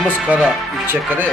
ನಮಸ್ಕಾರ ವೀಕ್ಷಕರೇ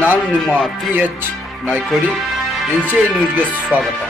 ನಾನು ನಿಮ್ಮ P H Naikodi N C I ನ್ಯೂಸ್ಗೆ ಸ್ವಾಗತ.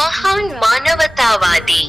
ಮಹಾನ್ ಮಾನವತಾವಾದಿ.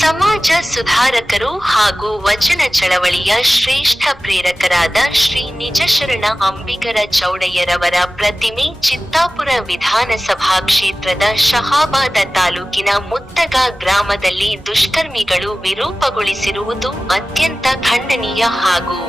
ಸಮಾಜ ಸುಧಾರಕರು ಹಾಗೂ ವಚನ ಚಳವಳಿಯ ಶ್ರೇಷ್ಠ ಪ್ರೇರಕರಾದ ಶ್ರೀ ನಿಜಶರಣ ಅಂಬಿಗರ ಚೌಡಯ್ಯರವರ ಪ್ರತಿಮೆ ಚಿತ್ತಾಪುರ ವಿಧಾನಸಭಾ ಕ್ಷೇತ್ರದ ಶಹಾಬಾದ ತಾಲೂಕಿನ ಮುತ್ತಗ ಗ್ರಾಮದಲ್ಲಿ ದುಷ್ಕರ್ಮಿಗಳು ವಿರೂಪಗೊಳಿಸಿರುವುದು ಅತ್ಯಂತ ಖಂಡನೀಯ ಹಾಗೂ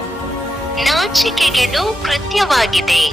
ನಾಚಿಕೆಗೆದು ಕೃತ್ಯವಾಗಿದೆ.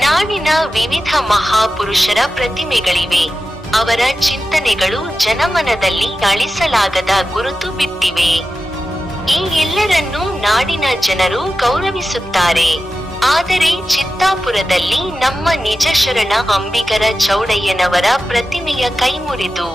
ನಾಡಿನ ವಿವಿಧ ಮಹಾಪುರುಷರ ಪ್ರತಿಮೆಗಳಿವೆ. ಅವರ ಚಿಂತನೆಗಳು ಜನಮನದಲ್ಲಿ ಅಳಿಸಲಾಗದ ಗುರುತು ಬಿಟ್ಟಿವೆ. ಈ ಎಲ್ಲರನ್ನೂ ನಾಡಿನ ಜನರು ಗೌರವಿಸುತ್ತಾರೆ. ಆದರೆ ಚಿತ್ತಾಪುರದಲ್ಲಿ ನಮ್ಮ ನಿಜ ಶರಣ ಅಂಬಿಗರ ಚೌಡಯ್ಯನವರ ಪ್ರತಿಮೆಯ ಕೈಮುರಿದು,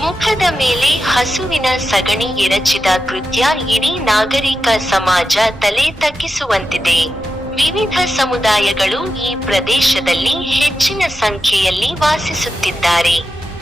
ಮುಖದ ಮೇಲೆ ಹಸುವಿನ ಸಗಣಿ ಎರಚಿದ ಕೃತ್ಯ ಇಡೀ ನಾಗರಿಕ ಸಮಾಜ ತಲೆ ತಗ್ಗಿಸುವಂತಿದೆ. ವಿವಿಧ ಸಮುದಾಯಗಳು ಈ ಪ್ರದೇಶದಲ್ಲಿ ಹೆಚ್ಚಿನ ಸಂಖ್ಯೆಯಲ್ಲಿ ವಾಸಿಸುತ್ತಿದ್ದಾರೆ.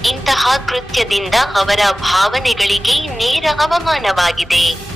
ಇಂತಹ ಕೃತ್ಯದಿಂದ ಅವರ ಭಾವನೆಗಳಿಗೆ ನೇರ ಅವಮಾನವಾಗಿದೆ.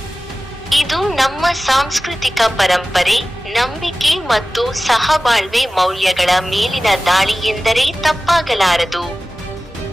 ಇದು ನಮ್ಮ ಸಾಂಸ್ಕೃತಿಕ ಪರಂಪರೆ, ನಂಬಿಕೆ ಮತ್ತು ಸಹಬಾಳ್ವೆ ಮೌಲ್ಯಗಳ ಮೇಲಿನ ದಾಳಿ ಎಂದರೆ ತಪ್ಪಾಗಲಾರದು.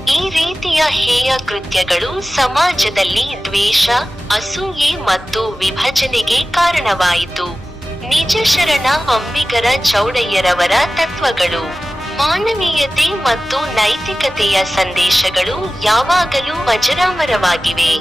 ಈ ರೀತಿಯ ಹೇಯ ಕೃತ್ಯಗಳು ಸಮಾಜದಲ್ಲಿ ದ್ವೇಷ, ಅಸೂಯೆ ಮತ್ತು ವಿಭಜನೆಗೆ ಕಾರಣವಾಯಿತು. ನಿಜ ಶರಣ ಅಂಬಿಗರ ಚೌಡಯ್ಯರವರ ತತ್ವಗಳು. ಮಾನವೀಯತೆ ಮತ್ತು ನೈತಿಕತೆಯ ಸಂದೇಶಗಳು ಯಾವಾಗಲೂ ಅಜರಾಮರವಾಗಿವೆ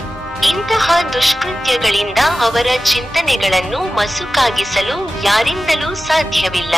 ಇಂತಹ ದುಷ್ಕೃತ್ಯಗಳಿಂದ ಅವರ ಚಿಂತನೆಗಳನ್ನು ಮಸುಕಾಗಿಸಲು ಯಾರಿಂದಲೂ ಸಾಧ್ಯವಿಲ್ಲ.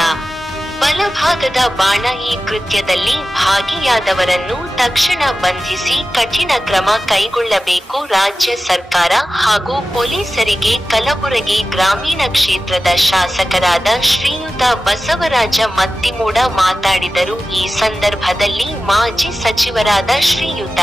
ಬಲಭಾಗದ ಬಾಣ ಈ ಕೃತ್ಯದಲ್ಲಿ ಭಾಗಿಯಾದವರನ್ನು ತಕ್ಷಣ ಬಂಧಿಸಿ ಕಠಿಣ ಕ್ರಮ ಕೈಗೊಳ್ಳಬೇಕು ರಾಜ್ಯ ಸರ್ಕಾರ ಹಾಗೂ ಪೊಲೀಸರಿಗೆ ಕಲಬುರಗಿ ಗ್ರಾಮೀಣ ಕ್ಷೇತ್ರದ ಶಾಸಕರಾದ ಶ್ರೀಯುತ ಬಸವರಾಜ ಮತ್ತಿಮೂಡ ಮಾತಾಡಿದರು. ಈ ಸಂದರ್ಭದಲ್ಲಿ ಮಾಜಿ ಸಚಿವರಾದ ಶ್ರೀಯುತ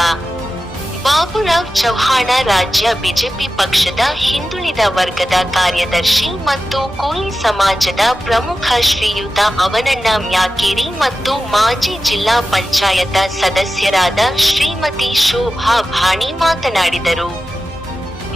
ಬಾಬುರಾವ್ ಚೌಹಾಣ ರಾಜ್ಯ ಬಿಜೆಪಿ ಪಕ್ಷದ ಹಿಂದುಳಿದ ವರ್ಗದ ಕಾರ್ಯದರ್ಶಿ ಮತ್ತು ಕೋಲಿ ಸಮಾಜದ ಪ್ರಮುಖ ಶ್ರೀಯುತ ಅವನಣ್ಣ ಮ್ಯಾಕೇರಿ ಮತ್ತು ಮಾಜಿ ಜಿಲ್ಲಾ ಪಂಚಾಯತ ಸದಸ್ಯರಾದ ಶ್ರೀಮತಿ ಶೋಭಾ ಭಾಣಿ ಮಾತನಾಡಿದರು.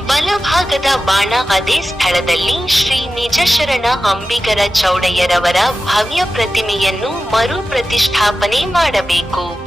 ಬಲಭಾಗದ ಬಾಣ ಅದೇ ಸ್ಥಳದಲ್ಲಿ ಶ್ರೀ ನಿಜಶರಣ ಅಂಬಿಗರ ಚೌಡಯ್ಯರವರ ಭವ್ಯ ಪ್ರತಿಮೆಯನ್ನು ಮರು ಪ್ರತಿಷ್ಠಾಪನೆ ಮಾಡಬೇಕು.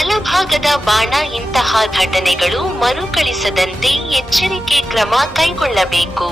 ಬಲಭಾಗದ ಬಾಣ ಇಂತಹ ಘಟನೆಗಳು ಮರುಕಳಿಸದಂತೆ ಎಚ್ಚರಿಕೆ ಕ್ರಮ ಕೈಗೊಳ್ಳಬೇಕು.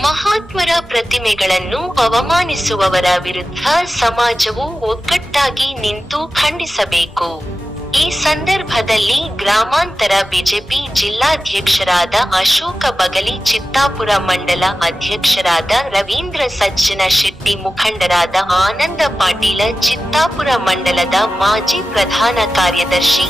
ಮಹಾತ್ಮರ ಪ್ರತಿಮೆಗಳನ್ನು ಅವಮಾನಿಸುವವರ ವಿರುದ್ಧ ಸಮಾಜವು ಒಗ್ಗಟ್ಟಾಗಿ ನಿಂತು ಖಂಡಿಸಬೇಕು. ಈ ಸಂದರ್ಭದಲ್ಲಿ ಗ್ರಾಮಾಂತರ ಬಿಜೆಪಿ ಜಿಲ್ಲಾಧ್ಯಕ್ಷರಾದ ಅಶೋಕ ಬಗಲಿ, ಚಿತ್ತಾಪುರ ಮಂಡಲ ಅಧ್ಯಕ್ಷರಾದ ರವೀಂದ್ರ ಸಜ್ಜನ ಶೆಟ್ಟಿ ಮುಖಂಡರಾದ ಆನಂದ ಪಾಟೀಲ, ಚಿತ್ತಾಪುರ ಮಂಡಲದ ಮಾಜಿ ಪ್ರಧಾನ ಕಾರ್ಯದರ್ಶಿ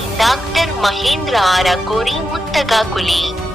ಡಾಕ್ಟರ್ ಮಹೇಂದ್ರ ಆರಕೋರಿ, ಮುತ್ತಗಾಕುಲಿ.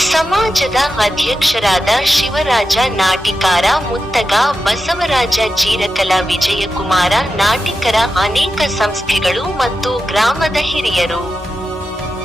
ಸಮಾಜದ ಅಧ್ಯಕ್ಷರಾದ ಶಿವರಾಜ ನಾಟಿಕಾರ, ಮುತ್ತಗ, ಬಸವರಾಜ ಜೀರಕಲ, ವಿಜಯಕುಮಾರ, ನಾಟಿಕರ ಅನೇಕ ಸಂಸ್ಥೆಗಳು ಮತ್ತು ಗ್ರಾಮದ ಹಿರಿಯರು.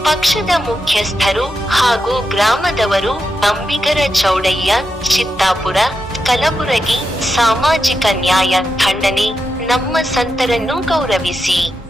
ಪಕ್ಷದ ಮುಖ್ಯಸ್ಥರು ಹಾಗೂ ಗ್ರಾಮದವರು ಅಂಬಿಗರ ಚೌಡಯ್ಯ, ಚಿತ್ತಾಪುರ, ಕಲಬುರಗಿ, ಸಾಮಾಜಿಕ ನ್ಯಾಯ ಖಂಡನೆ, ನಮ್ಮ ಸಂತರನ್ನು ಗೌರವಿಸಿ.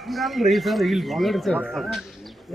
ಹಂಗಲ್ರಿ ಸರ್? ಇಲ್ಲಿ ಸರ್.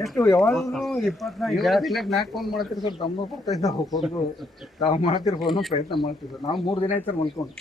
ಎಷ್ಟು ಯಾವಾಗಲೂ ಇಪ್ಪತ್ನಾಲ್ಕು ದಿನಕ್ಕೆ ನಾಲ್ಕು ಫೋನ್ ಮಾಡ್ತೀರಿ ಸರ್ ತಮ್ಮ ಬರ್ತಾ ಇದ್ದಾವೆ ಫೋನು ತಾವು ಮಾಡ್ತೀರಿ ಫೋನು ಪ್ರಯತ್ನ ಮಾಡ್ತೀವಿ ಸರ್. ನಾವು ಮೂರು ದಿನ ಆಯ್ತು ಸರ್ ಮಲ್ಕೊಂಡು.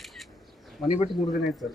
ಮನೆ ಬಿಟ್ಟು ಮೂರು ದಿನ ಆಯ್ತು ಸರ್.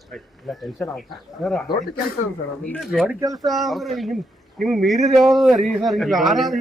ಸರ್ ದೊಡ್ಡ ಕೆಲಸ ಸರ್ ಅದು. ದೊಡ್ಡ ಕೆಲಸ ಅಂದ್ರೆ ನಿಮ್ ನಿಮ್ಗೆ ಮೀರಿದ ಯಾವ್ದು ರೀ? ಸರ್ ನೀವು ಆರಾಮ್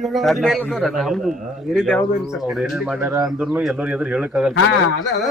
ಬೇರೆದು ಯಾವುದೂ ಇಲ್ಲ. ಸರ್ ಅವ್ರು ಏನೇ ಮಾಡ್ಯಾರ ಅಂದ್ರೂ ಎಲ್ಲರೂ ಎದುರು ಹೇಳಕ್ಕಾಗಲ್ಲ ಹಾ ಅದ ಅದ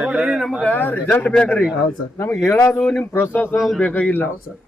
ನೋಡ್ರಿ ನಮ್ಗ ರಿಸಲ್ಟ್ ಬೇಕ್ರಿ. ಹೌದು ಸರ್. ನಮ್ಗೆ ಹೇಳೋದು ನಿಮ್ ಪ್ರೋತ್ಸಾಹ ಬೇಕಾಗಿಲ್ಲ. ಸರ್.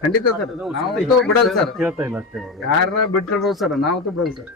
ಖಂಡಿತ ಸರ್. ನಾವು ಬಿಡಲ್ಲ ಸರ್. ಕೇಳ್ತಾ ಇಲ್ಲ ಅಷ್ಟೇ ಅವ್ರು. ಯಾರ ಬಿಟ್ಟಿರ್ಬೋದು ಸರ್ ನಾವು ಬಿಡಲ್ಲ ಸರ್.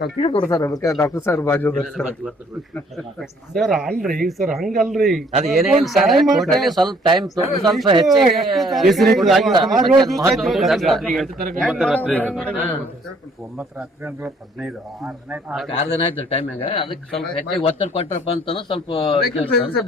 ಡಾಕ್ಟರ್ ಸರ್ ಬಾಜು ಸರ್ ಸರ್ ಸರ್ ಹಂಗಲ್ರಿ ಅದು ಏನೇ ಸ್ವಲ್ಪ ಟೈಮ್ ಸ್ವಲ್ಪ ಅದಕ್ಕೆ ಸ್ವಲ್ಪ ಹೆಚ್ಚಿಗೆ ಕೊಟ್ರಪ್ಪ ಅಂತಂದ್ರೆ ಸ್ವಲ್ಪ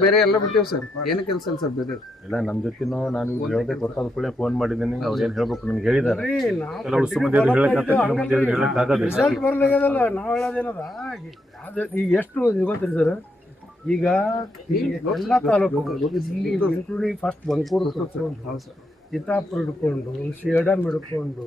ಬೇರೆ ಎಲ್ಲ ಸರ್ ಏನು ಕೆಲಸ ಸರ್ ಬೇರೆ ಇಲ್ಲ ನಮ್ ಜೊತೆನೂ ನಾನು ಕೂಡಲೇ ಫೋನ್ ಮಾಡಿದ್ದೀನಿ ಹೇಳ್ಬೇಕು ನನಗೆ ಹೇಳಿದಾರೆ ರೀ, ನಾವ್ ಕೆಲವು ಬರ್ಲಾಗದಲ್ಲ ನಾವ್ ಹೇಳೋದೇನದ ಅದು ಈಗ ಎಷ್ಟು ಗೊತ್ತಿರಿ ಸರ್ ಈಗ ಎಲ್ಲ ತಾಲೂಕು ಇಲ್ಲಿ ಇನ್ಕ್ಲೂಡಿಂಗ್ ಫಸ್ಟ್ ಬಂಕೂರು ಚಿತ್ತಾಪುರ ಹಿಡ್ಕೊಂಡು ಶೇಡಮ್ ಹಿಡ್ಕೊಂಡು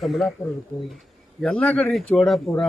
ಕಮಲಾಪುರ ಹಿಡ್ಕೊಂಡು ಎಲ್ಲ ಕಡೆ ಈ ಚೋಡಾಪುರ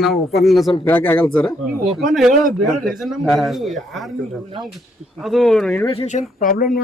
ನಾವು ಓಪನ್ ಸ್ವಲ್ಪ ಹೇಳಕ್ ಆಗಲ್ಲ ಸರ್ ಓಪನ್ ಹೇಳೋದು ಬೇಡ ರೀಸನ್ ಯಾರ್ ನೀವು- ಅದು ಇನ್ವೆಸ್ಟಿಗೇಷನ್ ಪ್ರಾಬ್ಲಮ್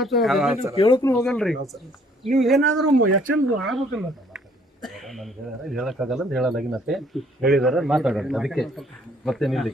ಕೇಳೋಕ್ಕೂ ಹೋಗಲ್ರಿ. ನೀವು ಏನಾದರೂ ಆಕ್ಷನ್ ಆಗ್ಬೇಕಲ್ಲ ನನಗೆ ಹೇಳಕ್ಕಾಗಲ್ಲ ಅಂತ ಹೇಳಲಾಗಿನಂತೆ ಹೇಳಿದಾರೆ ಮಾತಾಡೋಣ. ಅದಕ್ಕೆ ಮತ್ತೇನಿಲ್ಲ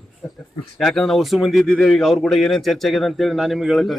ಯಾಕಂದ್ರೆ ನಾವು ಹೊಸ ಮಂದಿ ಇದ್ದಿದ್ದೇವೆ ಈಗ ಅವ್ರು ಕೂಡ ಏನೇನ್ ಚರ್ಚೆ ಆಗಿದೆ ಅಂತೇಳಿ ನಾನು ನಿಮ್ಗೆ ಹೇಳಕ್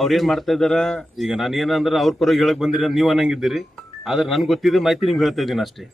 ಅವ್ರ ಏನ್ ಮಾಡ್ತಾ ಇದಾರ ಈಗ ನಾನು ಏನಂದ್ರೆ ಅವ್ರ ಪರವಾಗಿ ಹೇಳಕ್ ಬಂದಿರಿ ನೀವು ಅನ್ನಂಗಿದ್ದೀರಿ. ಆದ್ರೆ ನನ್ಗೆ ಗೊತ್ತಿದೆ ಮಾಹಿತಿ ನಿಮ್ಗೆ ಹೇಳ್ತಾ ಇದ್ದೀನಿ ಅಷ್ಟೇ.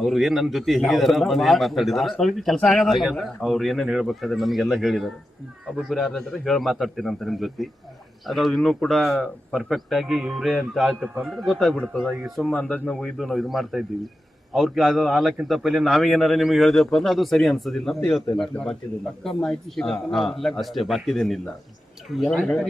ಅವ್ರು ಏನ್ ನನ್ನ ಜೊತೆ ಅವ್ರು ಏನೇನ್ ಹೇಳ್ಬೇಕಾದ್ರೆ ನನ್ಗೆಲ್ಲ ಹೇಳಿದಾರೆ. ಒಬ್ಬೊಬ್ಬರು ಯಾರಾದ್ರೆ ಹೇಳಿ ಮಾತಾಡ್ತೀನಿ ಅಂತ ನಿಮ್ ಜೊತೆ. ಅದು ಅವ್ರು ಇನ್ನೂ ಕೂಡ ಪರ್ಫೆಕ್ಟ್ ಆಗಿ ಇವ್ರೇ ಅಂತ ಆಯ್ತಪ್ಪ ಅಂದ್ರೆ ಗೊತ್ತಾಗ್ಬಿಡ್ತದ. ಈಗ ಸುಮ್ಮ ಅಂದಾಜ್ ಮೇಲೆ ಒಯ್ದು ನಾವು ಇದು ಮಾಡ್ತಾ ಇದ್ದೀವಿ. ಅವ್ರಿಗೆ ಅದು ಆಲಕ್ಕಿಂತ ಪೈಲೆ ನಾವೇ ಏನಾರ ನಿಮಗೆ ಹೇಳಿದೆಪ್ಪ ಅಂದ್ರೆ ಅದು ಸರಿ ಅನ್ಸೋದಿಲ್ಲ ಅಂತ ಹೇಳ್ತಾ ಇಲ್ಲ ಅಷ್ಟೇ ಬಾಕಿದೇನಿಲ್ಲ. ಅಷ್ಟೇ ಬಾಕಿದೇನಿಲ್ಲ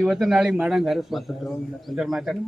ಇವತ್ತು ನಾಳೆ ಮಾಡಂಗ ಮಾತಾಡಿ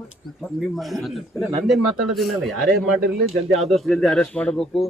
ಇಲ್ಲ, ನಂದೇನ್ ಮಾತಾಡೋದಿಲ್ಲ ಯಾರೇ ಮಾಡಿರ್ಲಿ ಜಲ್ದಿ ಆದಷ್ಟು ಜಲ್ದಿ ಅರೆಸ್ಟ್ ಮಾಡಬೇಕು.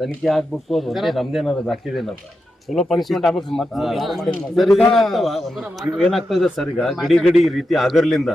ತನಿಖೆ ಆಗ್ಬೇಕು ಅದು ಒಂದೇ ನಮ್ದೇನದ ಬಾಕಿದೇನದ ಚಲೋ ಪನಿಷ್ಮೆಂಟ್ ಆಗ್ಬೇಕು ಮತ್ತೆ ಏನಾಗ್ತದೆ ಸರ್ ಈಗ? ಗಡಿ ಗಡಿ ರೀತಿ ಆಗರ್ಲಿಂದ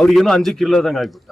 ಅವ್ರಿಗೇನೋ ಅಂಜಿಕೆ ಇಲ್ಲದಂಗ ಆಗ್ಬಿಟ್ಟ.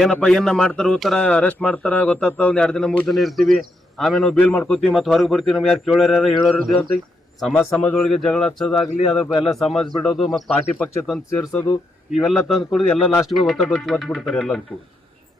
ಏನಪ್ಪ ಏನ ಮಾಡ್ತಾರ ಹೋಗ್ತಾರ ಅರೆಸ್ಟ್ ಮಾಡ್ತಾರ? ಗೊತ್ತಾಗ್ತ ಒಂದ್ ಎರಡ್ ದಿನ ಮೂರ್ ದಿನ ಇರ್ತೀವಿ. ಆಮೇಲೆ ನಾವು ಬೇಲ್ ಮಾಡ್ಕೋತೀವಿ ಮತ್ತೆ ಹೊರಗೆ ಬರ್ತೀವಿ. ನಮ್ಗೆ ಯಾರು ಕೇಳೋರು ಯಾರು ಹೇಳೋರು ಇದ್ದೀವಿ ಅಂತ ಸಮಾಜ ಸಮಾಜದೊಳಗೆ ಜಗಳ ಹಚ್ಚೋದಾಗ್ಲಿ ಅದ್ರ ಎಲ್ಲ ಸಮಾಜ ಬಿಡೋದು ಮತ್ತೆ ಪಾರ್ಟಿ ಪಕ್ಷ ತಂದು ಸೇರ್ಸೋದು ಇವೆಲ್ಲ ತಂದು ಕೊಡೋದು ಎಲ್ಲ ಲಾಸ್ಟ್ಗೆ ಒತ್ತಡ ಒತ್ತಿ ಒತ್ತು ಬಿಡ್ತಾರೆ ಎಲ್ಲದಕ್ಕೂ.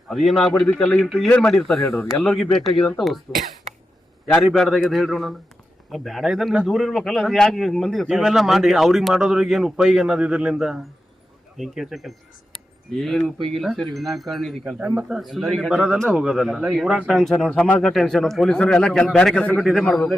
ಅದೇನು ಆಗ್ಬಿಡಿದಕ್ಕೆಲ್ಲ ಇಂತ ಏನ್ ಮಾಡಿರ್ತಾರೆ ಹೇಳ್ರಿ ಎಲ್ಲರಿಗೂ ಬೇಕಾಗಿದಂತ ವಸ್ತು. ಯಾರಿಗೆ ಬೇಡದಾಗ್ಯದ ಹೇಳ್ರಿ ನಾನು ಬೇಡ ಇದನ್ನ ದೂರ ಇರ್ಬೇಕಲ್ಲ ಅದು ಯಾಕೆ ಮಂದಿ ಇವೆಲ್ಲ ಮಾಡಿ ಅವ್ರಿಗೆ ಮಾಡೋದ್ರಿಗೆ ಏನು ಉಪಯೋಗ ಅನ್ನೋದು ಇದರಿಂದ ಬೆಂಕಿ ಹಚ್ಚ ಕೆಲಸ. ಏನು ಉಪಯೋಗ ಇಲ್ಲ? ಸರ್ ವಿನಾಕಾರಣ ಇದು ಕೆಲಸ ಬರೋದಲ್ಲ ಹೋಗೋದಲ್ಲ. ಊರಾಗ ಟೆನ್ಷನ್ ಸಮಾಜದ ಟೆನ್ಷನ್ ಪೊಲೀಸರು ಎಲ್ಲ ಕೆಲ ಬೇರೆ ಕೆಲಸ ಬಿಟ್ಟು ಇದೇ ಮಾಡ್ಬೇಕು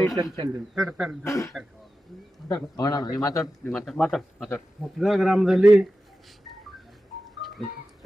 ನೀವು ಮಾತಾಡ್ ಮಾತಾಡ್ ಗ್ರಾಮದಲ್ಲಿ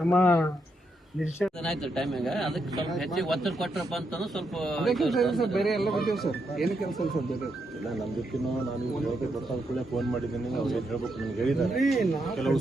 ನಮ್ಮ ಆಯ್ತು ಟೈಮಿಂಗ ಅದಕ್ಕೆ ಸ್ವಲ್ಪ ಹೆಚ್ಚಿಗೆ ಒತ್ತಡ ಕೊಟ್ರಪ್ಪ ಅಂತಂದ್ರೆ ಸ್ವಲ್ಪ ಸರ್ ಬೇರೆ ಎಲ್ಲ ಬರ್ತೀವಿ ಸರ್. ಏನು ಕೆಲಸ ಸರ್ ಬೇರೆ? ಇಲ್ಲ ನಮ್ಮ ಜೊತೆನೂ ನಾನು ಇವಾಗ ಗೊತ್ತಾದ ಕೂಡಲೇ ಫೋನ್ ಮಾಡಿದ್ದೀನಿ. ಅವ್ರು ಏನು ಹೇಳ್ಬೇಕು ನಿಮ್ಗೆ ಹೇಳಿದ್ದಾರೆ. ಕೆಲವು.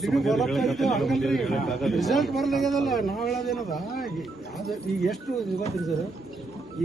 ರಿಸಲ್ಟ್ ಬರ್ಲಾಗ್ಯದಲ್ಲ ನಾವು ಹೇಳೋದೇನದ ಯಾವ್ದು ಈಗ ಎಷ್ಟು ಗೊತ್ತಿರಿ ಸರ್.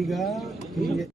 ಈಗ ಹೀಗೆ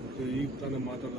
ಮತ್ತು ಈಗ ತಾನೇ ಮಾತಾಡಿದ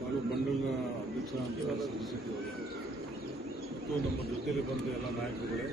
ತಾಲೂಕು ಅಧ್ಯಕ್ಷ ಅಂತ ಸದಸ್ಯರು ಮತ್ತು ನಮ್ಮ ಜೊತೆಯಲ್ಲಿ ಬಂದ ಎಲ್ಲ ನಾಯಕರುಗಳೇ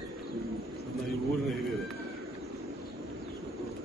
ನನ್ನ ಈ ಊರಿನ ಹಿರಿಯರು.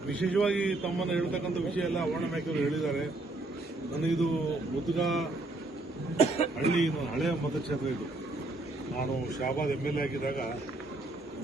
ವಿಶೇಷವಾಗಿ ತಮ್ಮನ್ನು ಹೇಳ್ತಕ್ಕಂಥ ವಿಷಯ ಎಲ್ಲ ಅವಣ್ಣ ನಾಯಕರು ಹೇಳಿದ್ದಾರೆ. ನನಗಿದು ಮುದ್ಗ ಹಳ್ಳಿ ಹಳೆಯ ಮತಕ್ಷೇತ್ರ ಇದು. ನಾನು ಶಾಬಾದ್ ಎಂ ಎಲ್ ಎ ಆಗಿದ್ದಾಗ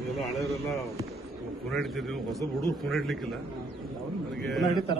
ಎಲ್ಲ ಹಳೆಯವರೆಲ್ಲ ಪುನಡಿತೀರಿ ಹೊಸ ಹುಡುಗರು ಪುನಡ್ಲಿಕ್ಕಿಲ್ಲ ನನಗೆ ಹಿಡಿತಾರ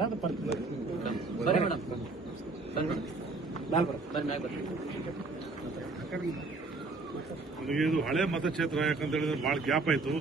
ನನಗೆ ಇದು ಹಳೆ ಮತಕ್ಷೇತ್ರ, ಯಾಕಂತ ಹೇಳಿದ್ರೆ ಭಾಳ ಗ್ಯಾಪ್ ಆಯಿತು.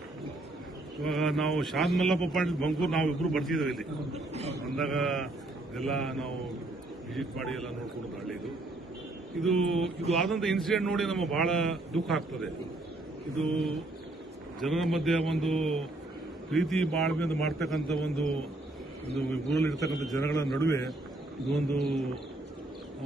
ಇವಾಗ ನಾವು ಶಾದ್ ಮಲ್ಲಪ್ಪ ಪಾಟೀಲ್ ಬಂಕೂರು ನಾವು ಇಬ್ರು ಬರ್ತಿದ್ದೇವೆ ಇಲ್ಲಿ. ಅಂದಾಗ ಎಲ್ಲ ನಾವು ವಿಸಿಟ್ ಮಾಡಿ ಎಲ್ಲ ನೋಡ್ಕೊಂಡು ಹಳ್ಳಿ ಇದು. ಇದು ಆದಂಥ ಇನ್ಸಿಡೆಂಟ್ ನೋಡಿ ನಮಗೆ ಬಹಳ ದುಃಖ ಆಗ್ತದೆ. ಇದು ಜನರ ಮಧ್ಯೆ ಒಂದು ಪ್ರೀತಿ, ಬಾಳ್ಮೆ ಅಂತ ಮಾಡ್ತಕ್ಕಂಥ ಒಂದು ಒಂದು ಊರಲ್ಲಿ ಇರ್ತಕ್ಕಂಥ ಜನಗಳ ನಡುವೆ ಇದು ಒಂದು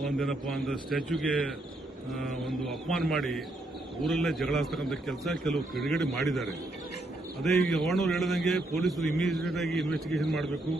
ಒಂದೇನಪ್ಪ ಅಂದ್ರೆ ಸ್ಟ್ಯಾಚ್ಯೂಗೆ ಒಂದು ಅಪಮಾನ ಮಾಡಿ ಊರಲ್ಲೇ ಜಗಳ ಆಗ್ತಕ್ಕಂಥ ಕೆಲಸ ಕೆಲವು ಕಿಡಿಗಡೆ ಮಾಡಿದ್ದಾರೆ. ಅದೇ ಈಗ ಅವಣ್ಣವ್ರು ಹೇಳ್ದಂಗೆ ಪೊಲೀಸರು ಇಮಿಡಿಯೇಟ್ ಆಗಿ ಇನ್ವೆಸ್ಟಿಗೇಷನ್ ಮಾಡಬೇಕು.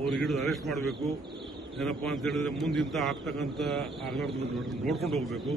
ಅವ್ರಿಗೆ ಹಿಡಿದು ಅರೆಸ್ಟ್ ಮಾಡಬೇಕು. ಏನಪ್ಪ ಅಂತ ಹೇಳಿದ್ರೆ ಮುಂದಿಂತ ಆಗ್ತಕ್ಕಂಥ ಆಗ್ಲಾರ್ದು ನೋಡ್ಕೊಂಡು ಹೋಗಬೇಕು.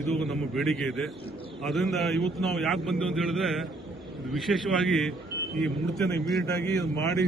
ಇದು ನಮ್ಮ ಬೇಡಿಕೆ ಇದೆ. ಅದರಿಂದ ಇವತ್ತು ನಾವು ಯಾಕೆ ಬಂದೆವು ಅಂತ ಹೇಳಿದ್ರೆ, ವಿಶೇಷವಾಗಿ ಈ ಮೂರ್ತಿಯನ್ನು ಇಮಿಡಿಯೇಟ್ ಆಗಿ ಮಾಡಿ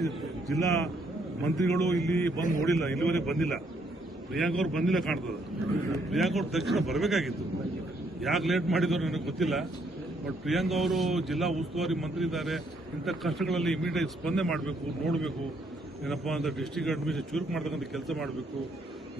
ಜಿಲ್ಲಾ ಮಂತ್ರಿಗಳು ಇಲ್ಲಿ ಬಂದು ನೋಡಿಲ್ಲ, ಇಲ್ಲಿವರೆಗೆ ಬಂದಿಲ್ಲ. ಪ್ರಿಯಾಂಕ್ ಅವ್ರು ಬಂದಿಲ್ಲ ಕಾಣ್ತದೆ. ಪ್ರಿಯಾಂಕ್ ಅವ್ರು ತಕ್ಷಣ ಬರಬೇಕಾಗಿತ್ತು. ಯಾಕೆ ಲೇಟ್ ಮಾಡಿದ್ರು ನನಗೆ ಗೊತ್ತಿಲ್ಲ ಬಟ್ ಪ್ರಿಯಾಂಕ್ ಅವರು ಜಿಲ್ಲಾ ಉಸ್ತುವಾರಿ ಮಂತ್ರಿ ಇದ್ದಾರೆ, ಇಂಥ ಕಷ್ಟಗಳಲ್ಲಿ ಇಮಿಡಿಯೇಟ್ ಸ್ಪಂದನೆ ಮಾಡಬೇಕು, ನೋಡಬೇಕು, ಏನಪ್ಪ ಅಂದರೆ ಡಿಸ್ಟಿಕ್ ಅಡ್ಮಿನಿಸ್ಟ್ರೇಷನ್ ಚುರುಕು ಮಾಡ್ತಕ್ಕಂಥ ಕೆಲಸ ಮಾಡಬೇಕು.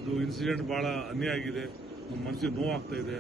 ಇದು ಇನ್ಸಿಡೆಂಟ್ ಭಾಳ ಅನ್ಯಾಯ ಆಗಿದೆ ನಮ್ಮ ಮನಸ್ಸಿಗೆ ನೋವು ಆಗ್ತಾ ಇದೆ.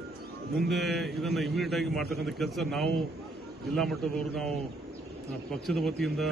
ಮುಂದೆ ಇದನ್ನು ಇಮಿಡಿಯೇಟ್ ಆಗಿ ಮಾಡ್ತಕ್ಕಂಥ ಕೆಲಸ ನಾವು ಜಿಲ್ಲಾ ಮಟ್ಟದವರು ನಾವು ಪಕ್ಷದ ವತಿಯಿಂದ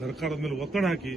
ಸರ್ಕಾರದ ಮೇಲೆ ಒತ್ತಡ ಹಾಕಿ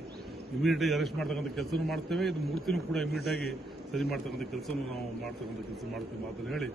ಇಮಿಡಿಯೇಟ್ ಆಗಿ ಅರೆಸ್ಟ್ ಮಾಡ್ತಕ್ಕಂಥ ಕೆಲಸನೂ ಮಾಡ್ತೇವೆ. ಇದು ಮೂರ್ತಿನೂ ಕೂಡ ಇಮಿಡಿಯೇಟ್ ಆಗಿ ಸರಿ ಮಾಡ್ತಕ್ಕಂಥ ಕೆಲಸನೂ ನಾವು ಮಾಡ್ತಕ್ಕಂಥ ಕೆಲಸ ಮಾಡ್ತೀವಿ ಮಾತನ್ನು ಹೇಳಿ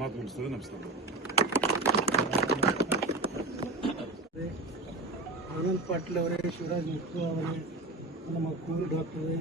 ಮಾತು ನಮಸ್ಕಾರ ಆನಂದ್ ಪಾಟೀಲ್ ಅವರೇ, ಶಿವರಾಜ್ ಮುತ್ತು ಅವರೇ, ನಮ್ಮ ಕೂರು ಡಾಕ್ಟರೇ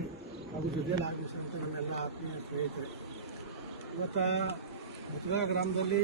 ಹಾಗೂ ಜೊತೆಯಲ್ಲಿ ಆಗಿಸುವಂತ ನಮ್ಮೆಲ್ಲ ಆತ್ಮೀಯ ಸ್ನೇಹಿತರೆ. ಇವತ್ತು ಮುತ್ಗಾ ಗ್ರಾಮದಲ್ಲಿ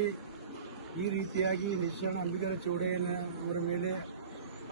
ಈ ರೀತಿಯಾಗಿ ನಿಶಾಣ ಅಂಬಿಗರ ಚೌಡಯ್ಯನ ಅವರ ಮೇಲೆ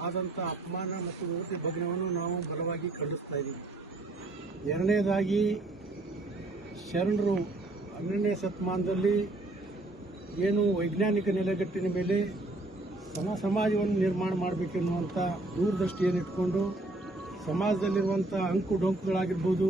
ಆದಂಥ ಅಪಮಾನ ಮತ್ತು ಮೂರ್ತಿ ಭಗ್ನವನ್ನು ನಾವು ಬಲವಾಗಿ ಖಂಡಿಸ್ತಾ ಇದ್ದೀವಿ. ಎರಡನೇದಾಗಿ ಶರಣರು ಹನ್ನೆರಡನೇ ಶತಮಾನದಲ್ಲಿ ಏನು ವೈಜ್ಞಾನಿಕ ನೆಲೆಗಟ್ಟಿನ ಮೇಲೆ ಸಮ ಸಮಾಜವನ್ನು ನಿರ್ಮಾಣ ಮಾಡಬೇಕೆನ್ನುವಂಥ ದೂರದೃಷ್ಟಿಯನ್ನು ಇಟ್ಕೊಂಡು ಸಮಾಜದಲ್ಲಿರುವಂಥ ಅಂಕು ಡೊಂಕುಗಳಾಗಿರ್ಬೋದು,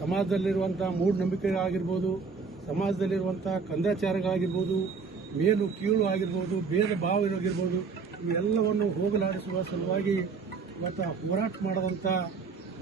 ಸಮಾಜದಲ್ಲಿರುವಂಥ ಮೂಢನಂಬಿಕೆಗಳಾಗಿರ್ಬೋದು, ಸಮಾಜದಲ್ಲಿರುವಂಥ ಕಂದಾಚಾರಗಳಾಗಿರ್ಬೋದು ಮೇಲು ಕೀಳು ಆಗಿರ್ಬೋದು, ಭೇದ ಭಾವ ಇರೋಗಿರ್ಬೋದು, ಇವೆಲ್ಲವನ್ನು ಹೋಗಲಾಡಿಸುವ ಸಲುವಾಗಿ ಇವತ್ತು ಹೋರಾಟ ಮಾಡಿದಂಥ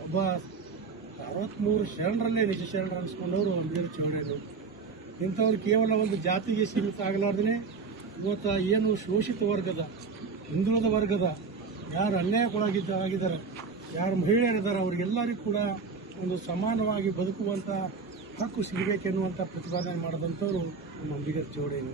ಒಬ್ಬ ಅರವತ್ತ್ಮೂರು ಶರಣರಲ್ಲೇ ನಿಜ ಶರಣರು ಅನಿಸ್ಕೊಂಡವರು ಅಂಬೇರು ಚೌಡಯ್ಯನವರು. ಇಂಥವ್ರು ಕೇವಲ ಒಂದು ಜಾತಿಗೆ ಸೀಮಿತ ಆಗಲಾರ್ದೇ ಇವತ್ತು ಏನು ಶೋಷಿತ ವರ್ಗದ, ಹಿಂದುಳಿದ ವರ್ಗದ, ಯಾರು ಅನ್ಯಾಯಕ್ಕೊಳಗಿದ್ದ ಆಗಿದ್ದಾರೆ, ಯಾರು ಮಹಿಳೆಯರಿದ್ದಾರೆ, ಅವ್ರಿಗೆಲ್ಲರಿಗೂ ಕೂಡ ಒಂದು ಸಮಾನವಾಗಿ ಬದುಕುವಂಥ ಹಕ್ಕು ಸಿಗಬೇಕೆನ್ನುವಂಥ ಪ್ರತಿಪಾದನೆ ಮಾಡಿದಂಥವ್ರು ನಮ್ಮ ಅಂಬಿಗರ್ ಚೌಡೇನು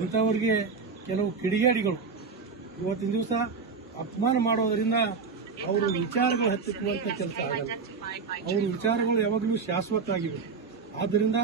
ಇಂಥವ್ರಿಗೆ ಕೆಲವು ಕಿಡಿಗೇಡಿಗಳು ಇವತ್ತಿನ ದಿವಸ ಅಪಮಾನ ಮಾಡೋದರಿಂದ ಅವರು ವಿಚಾರಗಳು ಹತ್ತಿಕ್ಕುವಂಥ ಕೆಲಸ ಆಗಲ್ಲ. ಅವ್ರ ವಿಚಾರಗಳು ಯಾವಾಗಲೂ ಶಾಶ್ವತ ಆಗಿವೆ ಆದ್ದರಿಂದ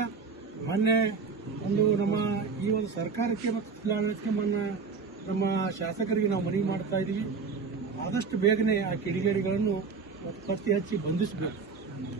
ಮೊನ್ನೆ ಒಂದು ನಮ್ಮ ಈ ಒಂದು ಸರ್ಕಾರಕ್ಕೆ ಮತ್ತು ಜಿಲ್ಲಾಡಳಿತಕ್ಕೆ ಮೊನ್ನೆ ನಮ್ಮ ಶಾಸಕರಿಗೆ ನಾವು ಮನವಿ ಮಾಡ್ತಾ ಇದ್ದೀವಿ. ಆದಷ್ಟು ಬೇಗನೆ ಆ ಕಿಡಿಗೇಡಿಗಳನ್ನು ಪತ್ತೆ ಹಚ್ಚಿ ಬಂಧಿಸಬೇಕು.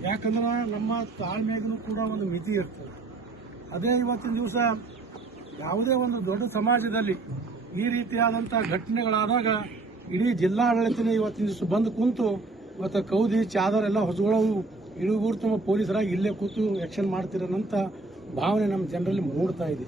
ಯಾಕಂದ್ರೆ ನಮ್ಮ ತಾಳ್ಮೆಗೂ ಕೂಡ ಒಂದು ಮಿತಿ ಇರ್ತದೆ. ಅದೇ ಇವತ್ತಿನ ದಿವಸ ಯಾವುದೇ ಒಂದು ದೊಡ್ಡ ಸಮಾಜದಲ್ಲಿ ಈ ರೀತಿಯಾದಂಥ ಘಟನೆಗಳಾದಾಗ ಇಡೀ ಜಿಲ್ಲಾಡಳಿತನೇ ಇವತ್ತಿನ ದಿವಸ ಬಂದು ಕುಂತು ಇವತ್ತು ಕೌದಿ, ಚಾದರ್ ಎಲ್ಲ ಹೊಸಗಳವು, ಇಡೀ ಊರು ಪೊಲೀಸರಾಗಿ ಇಲ್ಲೇ ಕೂತು ಆಕ್ಷನ್ ಮಾಡ್ತಿರೋನಂತ ಭಾವನೆ ನಮ್ಮ ಜನರಲ್ಲಿ ಮೂಡ್ತಾ ಇದೆ.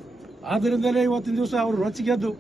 ಆದ್ದರಿಂದಲೇ ಇವತ್ತಿನ ದಿವಸ ಅವರು ರೊಚ್ಚಿಗೆದ್ದು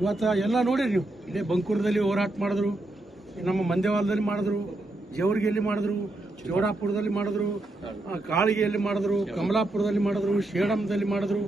ಇವತ್ತು ಎಲ್ಲ ನೋಡಿರಿ ನೀವು. ಇಲ್ಲೇ ಬಂಕೂರದಲ್ಲಿ ಹೋರಾಟ ಮಾಡಿದ್ರು ನಮ್ಮ ಮಂದೇವಾಲದಲ್ಲಿ ಮಾಡಿದ್ರು ಜೇವರ್ಗಿಯಲ್ಲಿ ಮಾಡಿದ್ರು ಜೋಡಾಪುರದಲ್ಲಿ ಮಾಡಿದ್ರು ಕಾಳಿಗೆಯಲ್ಲಿ ಮಾಡಿದ್ರು ಕಮಲಾಪುರದಲ್ಲಿ ಮಾಡಿದ್ರು ಶೇಡಂದಲ್ಲಿ ಮಾಡಿದ್ರು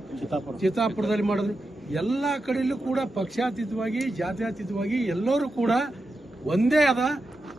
ಚಿತ್ತಾಪುರದಲ್ಲಿ ಮಾಡಿದ್ರು. ಎಲ್ಲ ಕಡೆಯಲ್ಲೂ ಕೂಡ ಪಕ್ಷಾತೀತವಾಗಿ ಜಾತ್ಯಾತೀತವಾಗಿ ಎಲ್ಲರೂ ಕೂಡ ಒಂದೇ ಅದ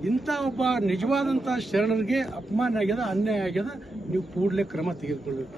ಇಂಥ ಒಬ್ಬ ನಿಜವಾದಂಥ ಶರಣರಿಗೆ ಅಪಮಾನ ಆಗ್ಯದ ಅನ್ಯಾಯ ಆಗ್ಯದ ನೀವು ಕೂಡಲೇ ಕ್ರಮ ತೆಗೆದುಕೊಳ್ಬೇಕು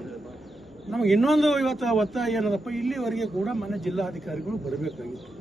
ನಮಗೆ ಇನ್ನೊಂದು ಇವತ್ತು ಒತ್ತಾಯ ಏನದಪ್ಪ? ಇಲ್ಲಿವರೆಗೆ ಕೂಡ ಮನೆ ಜಿಲ್ಲಾಧಿಕಾರಿಗಳು ಬರಬೇಕಾಗಿತ್ತು.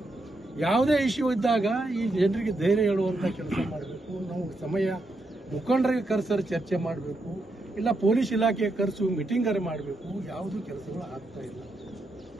ಯಾವುದೇ ಇಶ್ಯೂ ಇದ್ದಾಗ ಈ ಜನರಿಗೆ ಧೈರ್ಯ ಹೇಳುವಂಥ ಕೆಲಸ ಮಾಡಬೇಕು. ನಾವು ಸಮಯ ಮುಖಂಡರಿಗೆ ಕರೆಸರು ಚರ್ಚೆ ಮಾಡಬೇಕು. ಇಲ್ಲ ಪೊಲೀಸ್ ಇಲಾಖೆ ಕರೆಸು, ಮೀಟಿಂಗರು ಮಾಡಬೇಕು. ಯಾವುದೂ ಕೆಲಸಗಳು ಆಗ್ತಾ ಇಲ್ಲ.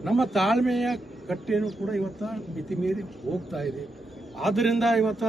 ನಮ್ಮ ತಾಳ್ಮೆಯ ಕಟ್ಟೆಯೂ ಕೂಡ ಇವತ್ತ ಮಿತಿ ಮೀರಿ ಹೋಗ್ತಾ ಇದೆ. ಆದ್ದರಿಂದ ಇವತ್ತ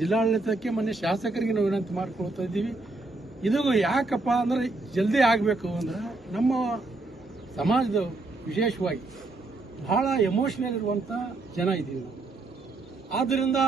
ಜಿಲ್ಲಾಡಳಿತಕ್ಕೆ ಮೊನ್ನೆ ಶಾಸಕರಿಗೆ ನಾವು ವಿನಂತಿ ಮಾಡ್ಕೊಳ್ತಾ ಇದ್ದೀವಿ. ಇದು ಯಾಕಪ್ಪ ಅಂದರೆ ಜಲ್ದಿ ಆಗಬೇಕು ಅಂದರೆ ನಮ್ಮ ಸಮಾಜದ ವಿಶೇಷವಾಗಿ ಬಹಳ ಎಮೋಷನಲ್ ಇರುವಂಥ ಜನ ಇದ್ದೀವಿ ನಾವು. ಆದ್ದರಿಂದ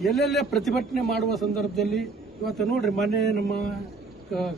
ಎಲ್ಲೆಲ್ಲೇ ಪ್ರತಿಭಟನೆ ಮಾಡುವ ಸಂದರ್ಭದಲ್ಲಿ ಇವತ್ತು ನೋಡ್ರಿ ಮೊನ್ನೆ ನಮ್ಮ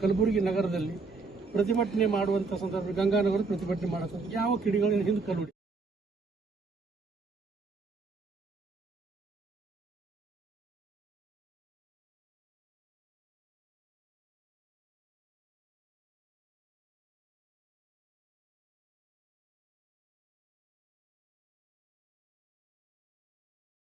ಕಲಬುರಗಿ ನಗರದಲ್ಲಿ ಪ್ರತಿಭಟನೆ ಮಾಡುವಂಥ ಸಂದರ್ಭ ಗಂಗಾನಗರ ಪ್ರತಿಭಟನೆ ಮಾಡೋ ಯಾವ ಕಿಡಿಗಳು ಹಿಂದೆ ಕಲ್ಲು